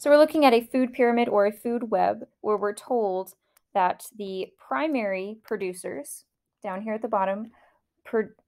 So we're looking at a food pyramid or a food web where we're told that the primary producers down here at the bottom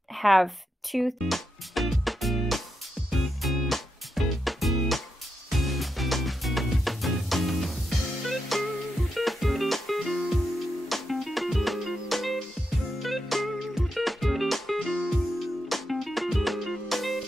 have two.